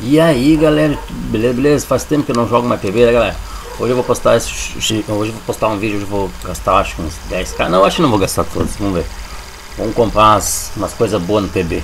E aí galera, beleza, beleza? Faz tempo que eu não jogo mais PB, né galera? Hoje eu vou postar esse, hoje eu vou postar um vídeo, hoje eu vou gastar acho que uns 10k. Não, acho que não vou gastar todos, vamos ver. Vamos comprar umas, umas coisas boas no PB.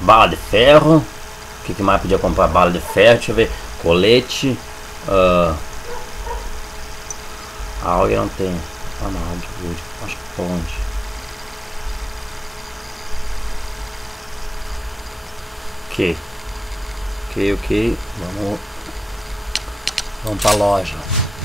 Bala de ferro. O que, que mais podia comprar? Bala de ferro, deixa eu ver. Colete. Uh, a áurea não tem. Ah não, áudio, acho que onde? Ok. Ok, ok. Vamos. Vamos pra loja.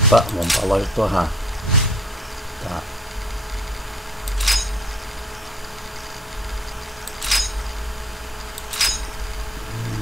Opa, vamos pra loja torrar. Tá.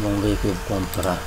Vamos ver o que eu vou comprar.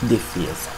Defesa.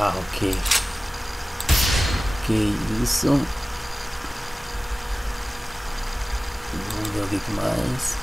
Ah, ok. Que isso. Vamos ver o que mais.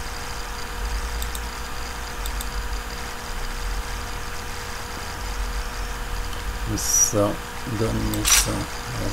Missão, dano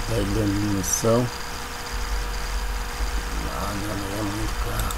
vai dando missão. Ah, não, é muito caro.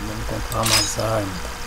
Vamos comprar umas armas.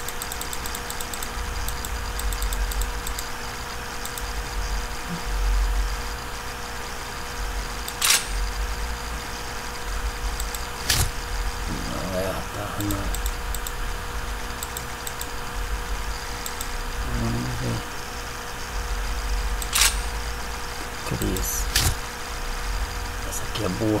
Essa aqui é boa.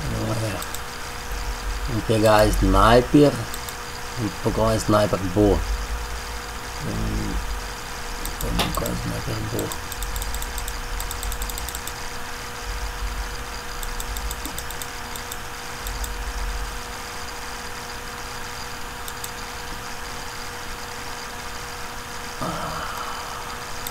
É. Vamos pegar a sniper. Vamos pegar uma sniper boa. Vamos pegar uma sniper boa.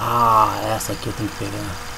Ah, essa aqui eu tenho que pegar.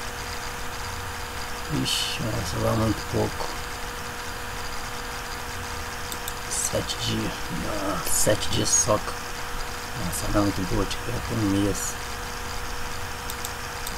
Ixi, essa vai muito pouco. Sete dias. Ah, sete dias soca. Essa não é muito boa, tipo, é por mês.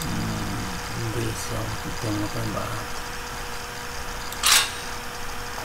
Hum, vamos ver se ela tem uma mais barata.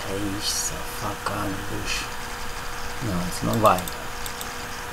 É isso, facada, bucho. Não, isso não vai.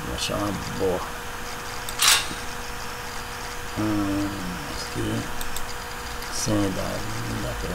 Vou achar uma boa. Hum, aqui. Sanidade, não dá pra.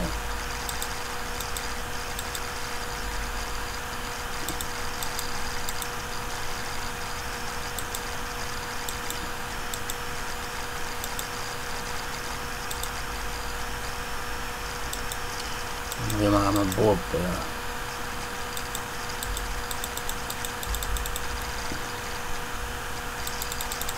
Vamos ver uma arma boa pra ela.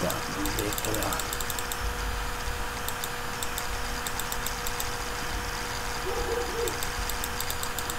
Tá, vamos ver pra...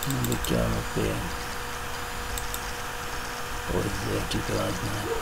Vamos ver que arma pega. Pois é, aqui pelas nada.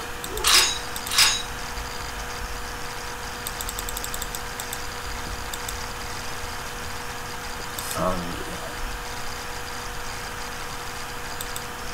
Família.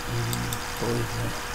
Hum, pois é.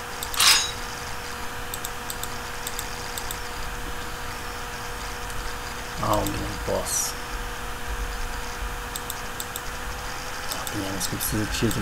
algo não posso. Apenas que eu preciso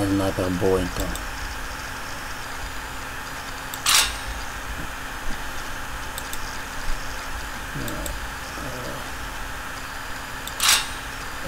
uma sniper boa então.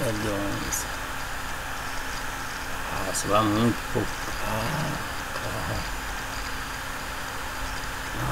É de 11. Ah, isso vai muito pouco. Ah, cara.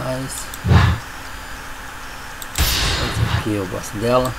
Mas. aqui eu gosto dela.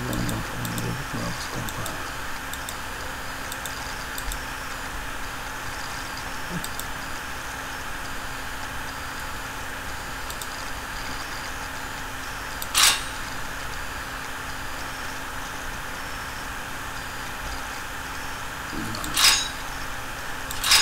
Que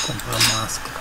comprar máscara.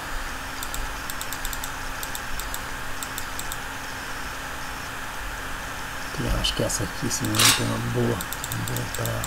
Eu acho que essa aqui, se não tem uma boa, boa para ela.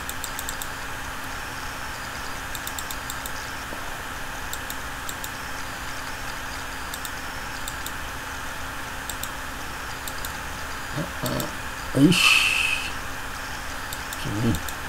Ixi.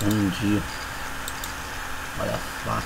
Um dia. Olha a faca.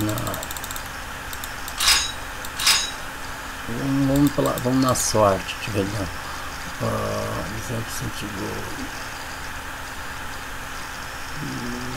Não. Vamos, pela, vamos na sorte. Deixa eu ver. Uh, exemplo sentido. Hum.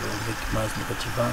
Vamos ver que mais negativar.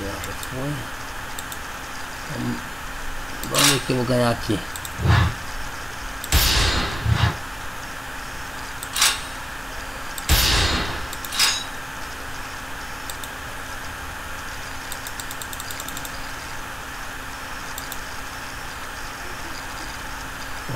já foi. Vamos, vamos ver o que eu vou ganhar aqui.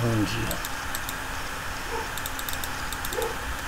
Bom dia.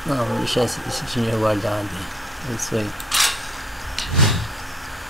Não, vou deixar esse, esse dinheiro guardado. É isso aí.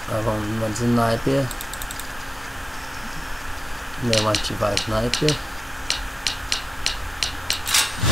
Tá, vamos numa sniper. Vamos ativar a sniper.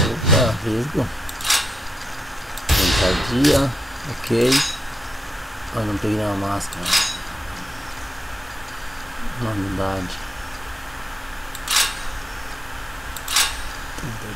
Opa, risco. Ventadia. Ok. Ah, não peguei a máscara. Unidade.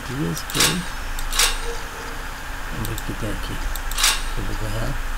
Dias, ok. Vamos ver o que tem aqui. Eu vou ganhar.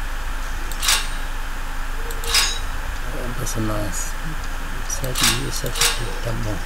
personagens. Sete dias, sete dias, tá bom.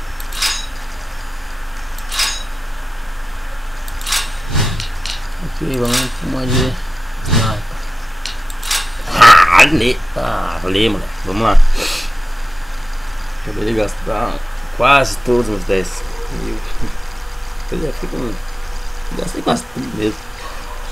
Ok, vamos para uma de sniper. Ah, lê, ah, lê, moleque. Vamos lá. Acabei de gastar quase todos os 10 mil. Pois é, fico. Gastei quase tudo mesmo.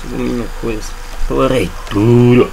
Chegou minha coisa. Torei tudo.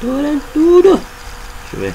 Torei tudo. Deixa eu ver.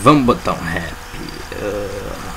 Vamos botar um rap. Uh...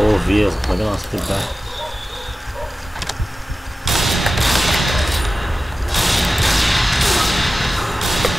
Ouvi, olha nossa, tem que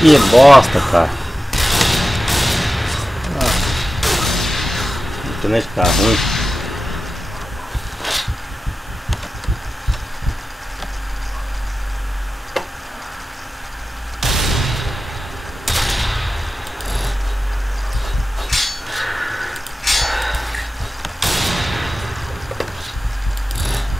Que bosta, cara. Ah. A internet tá ruim.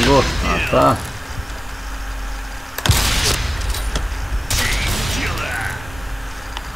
Pegou. Ah, tá.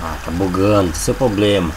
Ah, tá bugando. Seu problema.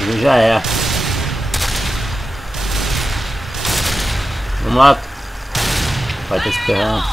Ele já é. Vamos lá. Ter esperando.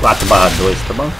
Quatro barra dois, tá bom?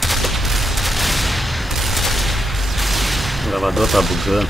O tá bugando.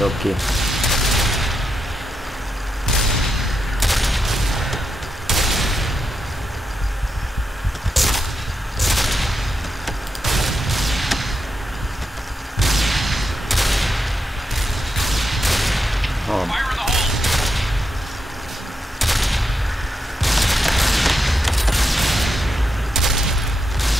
É o que?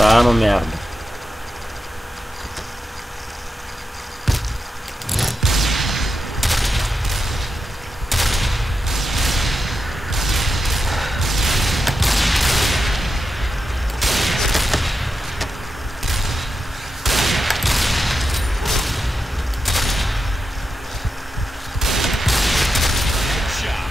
Essa arma, merda.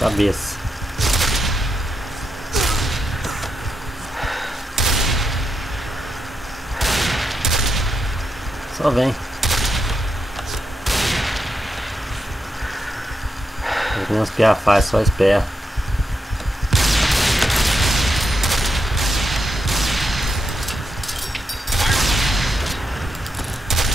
Cabeça. Só vem. Tem uns piafás, só espera.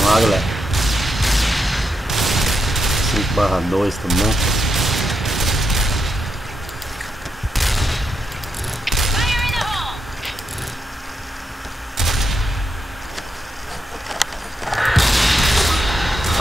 Lá, galera. 5 barra 2, tá bom?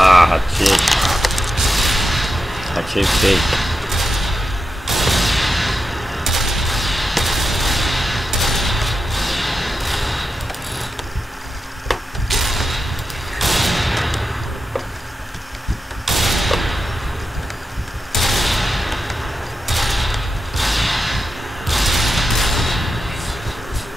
Ah, ratei. Ratei feito.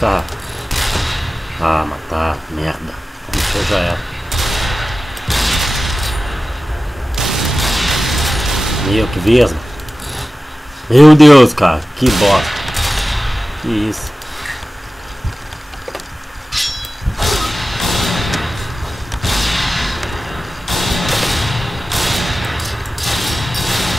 O cara. Ah, matar. Merda. Então já era. Meu, que mesmo. Meu Deus, cara. Que bosta. Que isso.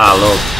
Ah, louco.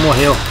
morreu.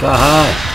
कहा?